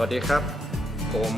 วัสดีครับ ผม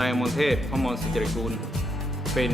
นายมนเทพพมรสิจริกุล เป็น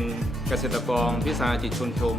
เกษตรกรพิสาหกิจชนชม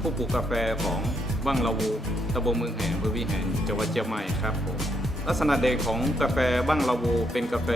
ผู้ปลูกกาแฟของบ้างละวูตำบลเมืองแห่งอำเภอวิหารจังหวัดเชียงใหม่ครับผมลักษณะเด่นของกาแฟบ้างละวูเป็นกาแฟ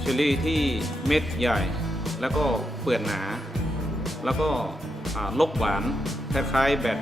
เชอรี่ที่เม็ดใหญ่ แล้วก็เปลือกหนา แล้วก็ลบหวานคล้ายๆแบบ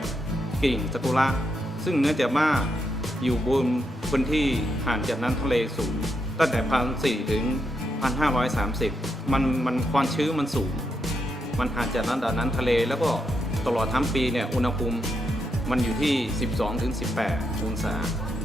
กิ่งซากุระซึ่งเนื้อจะมากอยู่บนพื้นที่ห่างจากน้ำทะเลสูง ตั้งแต่พันสี่ถึงพันห้าร้อยสามสิบมันมันความชื้นมันสูง มันห่างจากระดับน้ำทะเลแล้วก็ตลอดทั้งปีเนี่ยอุณหภูมิมันอยู่ที่ 12ถึง18 องศา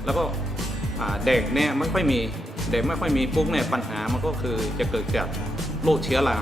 แล้วก็แดดเนี่ยไม่ค่อยมีแดดไม่ค่อยมีปุ๊บเนี่ยปัญหามันก็คือจะเกิดจากโรคเชื้อรา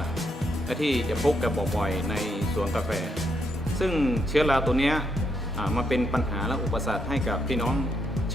และที่จะพบกับบ่อยๆในสวนกาแฟ ซึ่งเชื้อราตัวเนี้ยมาเป็นปัญหาและอุปสรรคให้กับพี่น้อง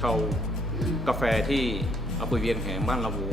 ชาวกาแฟที่ อำเภอเวียนแหงบ้านละวู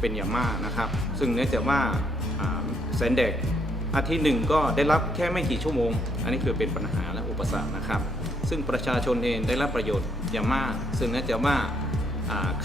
เป็นอย่างมากนะครับ ซึ่งเนื่องจากว่าแสนแดดอาทิตย์หนึ่งก็ได้รับแค่ไม่กี่ชั่วโมง อันนี้คือเป็นปัญหาและอุปสรรคนะครับ ซึ่งประชาชนเองได้รับประโยชน์อย่างมาก ซึ่งน่าจะว่า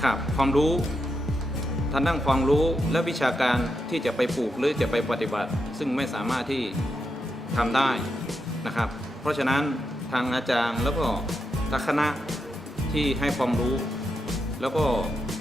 ขาดความรู้ทางด้านความรู้และวิชาการที่จะไปปลูกหรือจะไปปฏิบัติ ซึ่งไม่สามารถที่ทำได้นะครับ เพราะฉะนั้นทางอาจารย์แล้วก็ทางคณะที่ให้ความรู้ แล้วก็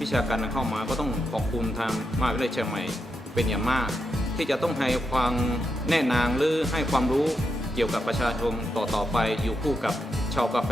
วิชาการนำเข้ามาก็ต้องขอบคุณทางมหาวิทยาลัยเชียงใหม่เป็นอย่างมาก ที่จะต้องให้ความแนะนำหรือให้ความรู้เกี่ยวกับประชาชนต่อต่อไปอยู่คู่กับชาวกาแฟ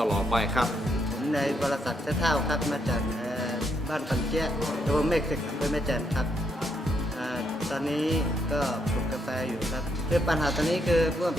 ตลอดไปครับผมในบริษัทเท่าครับมาจากบ้านปันเจี๊ยตำบลเมฆศึกอำเภอแม่แจ่มครับอตอนนี้ก็ปลูกกาแฟอยู่ครับคือปัญหาตอนนี้คือพวก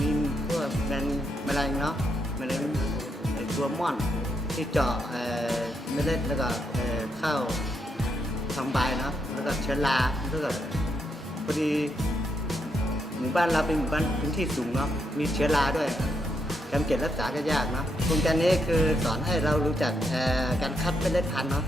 มีพวกแมลงแมลงเนาะแมลงตัวม่อนที่เจาะ เอ่เมล็ดแล้วก็เข้าทางใบเนาะแล้วก็เชื้อราแล้วก็พอดีหมู่บ้านเราเป็นหมู่บ้านพื้นที่สูงเนาะมีเชื้อราด้วยการเก็บรักษาก็ยากเนาะโครงการนี้คือสอนให้เรารู้จักการคัดเมล็ดพันธุ์เนาะ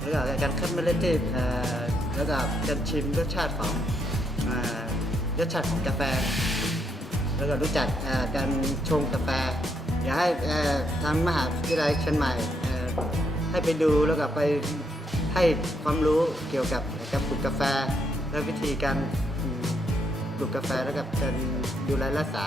แล้วก็การคัดเมล็ดที่แล้วก็การชิมรสชาติของรสชาติของกาแฟ แล้วก็รู้จักการชงกาแฟ อยากให้ทางมหาวิทยาลัยเชียงใหม่ ให้ไปดูแล้วก็ไปให้ความรู้เกี่ยวกับการปลูกกาแฟ และวิธีการปลูกกาแฟแล้วก็การดูแลรักษา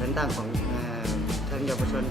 ทางด้านของเอ่อทางเยาวชน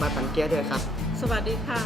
บ้านปันเกียด้วยครับ สวัสดีค่ะ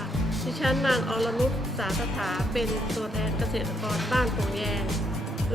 ดิฉันนางอรนุชสาสถาเป็นตัวแทนเกษตรกรบ้านโป่งแยง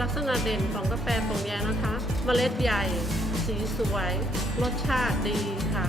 ลักษณะเด่นของกาแฟโป่งแยงนะคะ เมล็ดใหญ่ สีสวย รสชาติดีค่ะ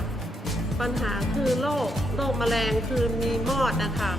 ปัญหาคือโรคโรคแมลงคือมีมอดนะคะ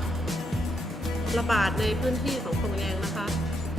ระบาดในพื้นที่ของโป่งแยงนะคะ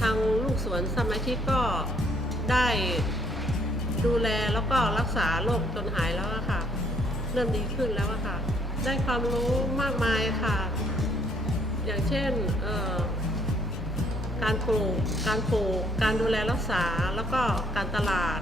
ทางลูกสวนสมาชิกก็ได้ดูแลแล้วก็รักษาโรคจนหายแล้วอะค่ะ เริ่มดีขึ้นแล้วอะค่ะ ได้ความรู้มากมายค่ะ อย่างเช่นการปลูกการปลูกการดูแลรักษาแล้วก็การตลาด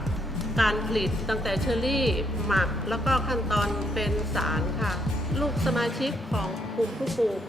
การผลิตตั้งแต่เชอรี่หมักแล้วก็ขั้นตอนเป็นสารค่ะ ลูกสมาชิกของกลุ่มผู้ปลูก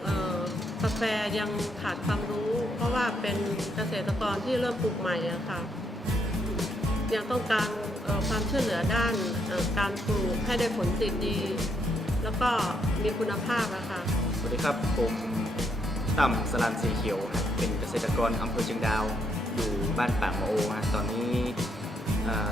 กาแฟยังขาดความรู้ เพราะว่าเป็นเกษตรกรที่เริ่มปลูกใหม่อะค่ะ ยังต้องการความช่วยเหลือด้านการปลูกให้ได้ผลติดดี แล้วก็มีคุณภาพอะค่ะสวัสดีครับผมตั้มสลันสีเขียว เป็นเกษตรกรอำเภอเชียงดาว อยู่บ้านป่ากมโอฮะตอนนี้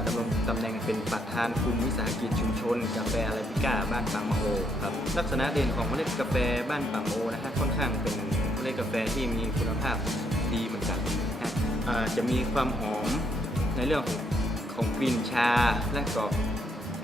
ดำรงตำแหน่งเป็นประธานกลุ่มวิสาหกิจชุมชน กาแฟอาราบิก้าบ้านปากมะโอครับลักษณะเด่นของเมล็ดกาแฟบ้านปากมะโอนะฮะค่อนข้างเป็นเมล็ดกาแฟที่มีคุณภาพดีเหมือนกันนะจะมีความหอมในเรื่องของของกลิ่นชาและก็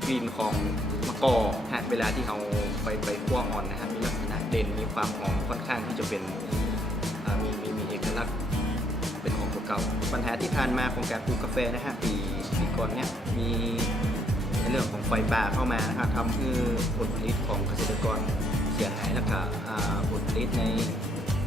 กลิ่นของมะกอกฮะเวลาที่เราไปไปคั่วอ่อนนะฮะมีลักษณะเด่นมีความหอมค่อนข้างที่จะเป็นมีมีมีเอกลักษณ์เป็นของ ก่าปัญหาที่ผ่านมาของการปลูกกาแฟนะฮะปีปีก่อนเนี่ยมีในเรื่องของไฟป่าเข้ามานะฮะทำให้ผลผลิตของเกษตรกรเสียหายแล้วก็อ่าผลผลิตใน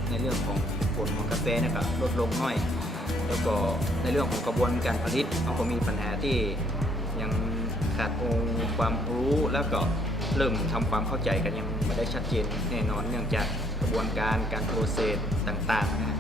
ในเรื่องของผลของกาแฟนะครับลดลงน้อย แล้วก็ในเรื่องของกระบวนการผลิตเราก็มีปัญหาที่ยังขาดองค์ความรู้แล้วก็เริ่มทำความเข้าใจกันยังไม่ได้ชัดเจนแน่นอนเนื่องจากกระบวนการการโปรเซสต่างๆนะ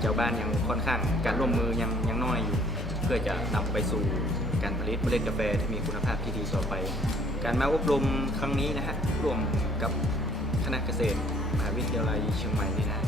เจ้าบ้านยังค่อนข้างการร่วมมือยังยังน้อยอยู่ เพื่อจะนำไปสู่การผลิตเมล็ดกาแฟที่มีคุณภาพที่ดีต่อไป การมาอบรมครั้งนี้นะฮะร่วมกับคณะเกษตรมหาวิทยาลัยเชียงใหม่นี่นะ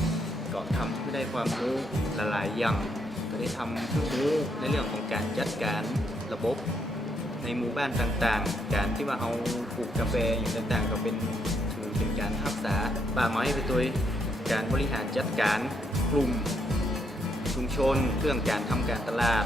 ก็ทำให้ได้ความรู้หลายๆอย่างก็ได้ทำให้รู้ในเรื่องของการจัดการระบบในหมู่บ้านต่างๆ การที่ว่าเอาปลูกกาแฟอย่างต่างๆ ก็เป็นถือเป็นการรักษาป่าไม้ไปตัวการบริหารจัดการกลุ่ม ชุมชนเรื่องการทำการตลาด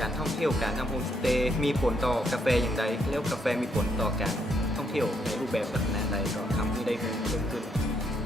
การท่องเที่ยวการทำโฮมสเตย์มีผลต่อกาแฟอย่างไรแล้วกาแฟมีผลต่อการท่องเที่ยวในรูปแบบลักษณะใดก็ทำให้ได้เพิ่มขึ้น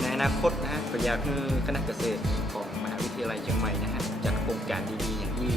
ในอนาคตนะฮะก็อยากให้คณะเกษตรของมหาวิทยาลัยเชียงใหม่นะฮะจัดโครงการดีๆอย่างที่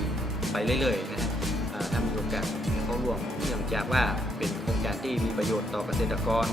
ไปเรื่อยๆนะฮะเอ่อถ้ามีโอกาสเข้าร่วมเนื่องจากว่าเป็นโครงการที่มีประโยชน์ต่อเกษตรกร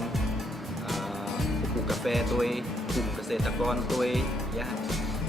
ผู้ปลูกกาแฟโดยกลุ่มเกษตรกรโดยยะ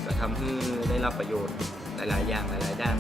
ก็ทำให้ได้รับประโยชน์หลาย ๆ อย่างหลาย ๆ ด้าน